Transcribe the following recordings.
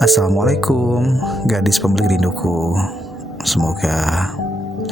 Assalamualaikum, gadis pemilik rinduku. Semoga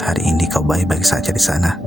hari ini kau baik-baik saja di sana.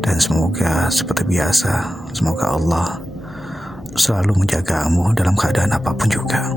Dan semoga seperti biasa, semoga Allah selalu menjagamu dalam keadaan apa pun juga.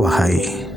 Wahai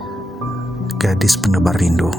gadis penebar rindu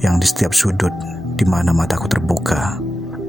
yang di setiap sudut di mana mataku terbuka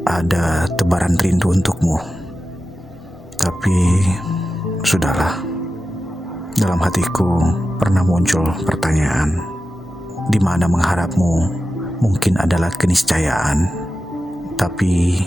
ada tebaran rindu untukmu. Tapi sudahlah. Dalam hatiku pernah muncul pertanyaan di mana mengharapmu mungkin adalah keniscayaan. Tapi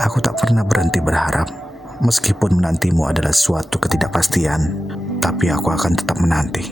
aku tak pernah berhenti berharap meskipun menantimu adalah suatu ketidakpastian, tapi aku akan tetap menanti.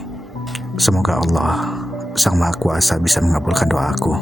Semoga Allah, Sang Maha Kuasa bisa mengabulkan doaku,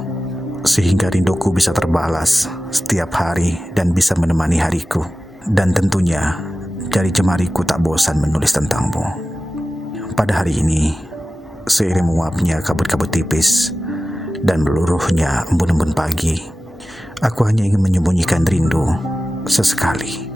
sehingga rinduku bisa terbalas setiap hari dan bisa menemani hariku. Dan tentunya, jari jemariku tak bosan menulis tentangmu. Pada hari ini, seiring menguapnya kabut-kabut tipis dan meluruhnya embun-embun pagi, aku hanya ingin menyembunyikan rindu sesekali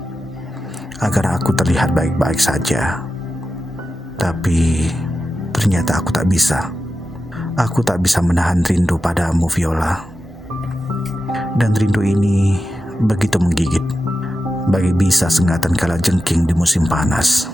agar aku terlihat baik-baik saja. Tapi Ternyata aku tak bisa. Aku tak bisa menahan rindu padamu, Viola. Dan rindu ini begitu menggigit, bagi bisa sengatan kala jengking di musim panas.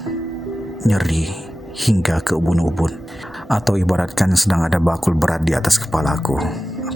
Nyeri hingga ke ubun-ubun, atau ibaratkan sedang ada bakul berat di atas kepalaku,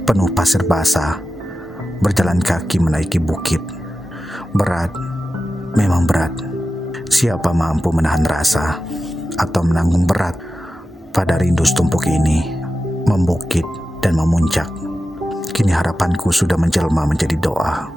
penuh pasir basah, berjalan kaki menaiki bukit. Berat, memang berat. Siapa mampu menahan rasa atau menanggung berat pada rindu setumpuk ini membukit dan memuncak. Kini harapanku sudah menjelma menjadi doa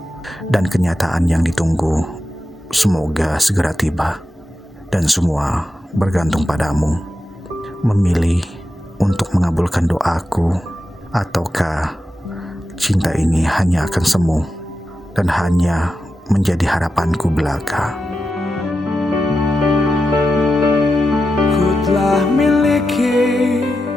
dan kenyataan yang ditunggu semoga segera tiba dan semua bergantung padamu. Memilih untuk mengabulkan doaku ataukah cinta ini hanya akan semu dan hanya menjadi harapanku belaka.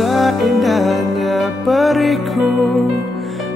Rasa indahnya periku.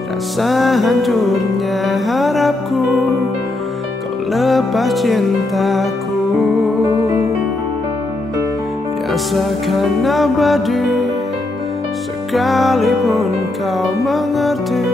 Rasa hancurnya harapku Kau lepas cintaku. Yang seakan abadi Sekalipun kau mengerti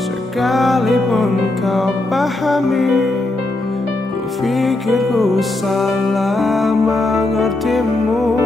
Sekalipun kau pahami Fikir ku salah mengertimu.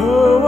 Oh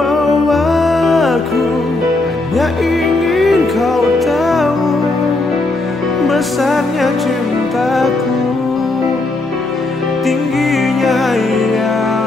Besarnya cintaku. Tingginya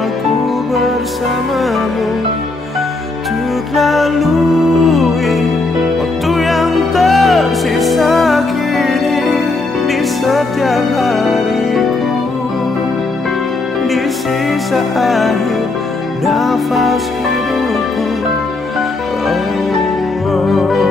aku bersamamu. Untuk lalui waktu yang tersisa kini Di setiap hariku. Di sisa akhir nafas hidupku. Oh, oh. Oh,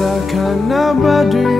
seakan abadi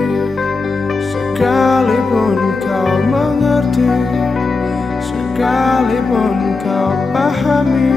Sekalipun kau mengerti Sekalipun kau pahami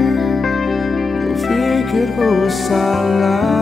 Ku pikir ku salah